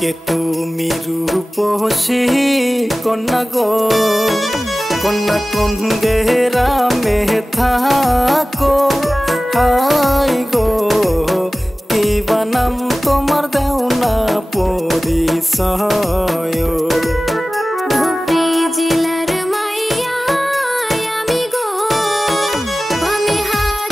কে তুমি রূপ রূপসী কন্যা গো। কন্যা কোন গেরা থাক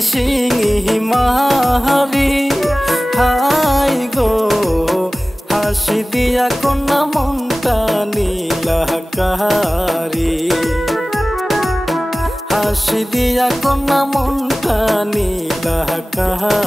সিংহি মাহারি হাই গো হাসি দিয়া কন্যা মনটা নীলাকারি হাসি দিয়া কন্যা মনটা নীলাকারি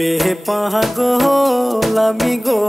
পাপে পাগল আমি গো?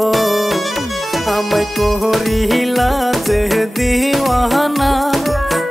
আমায় করিলা যে দিওয়ানা।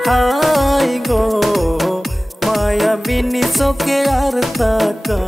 হাই গো মায়াবিনী চোখে আর তাকা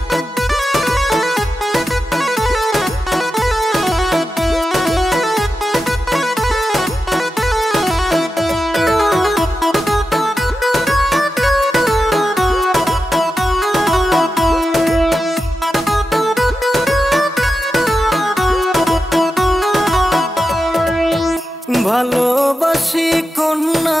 ভালোবাসি কন্যা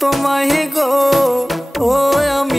তোমায় গো ও আমি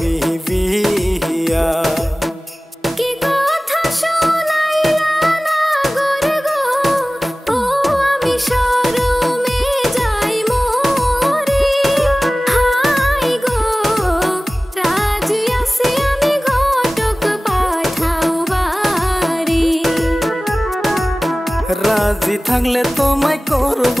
রাজি থাকলে তোমায় করব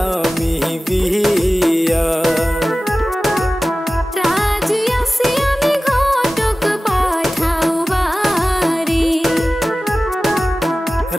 আমি বিয়া।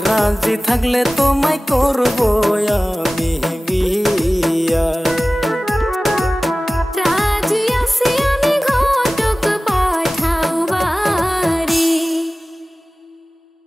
রাজি থাকলে তোমায় করব আমি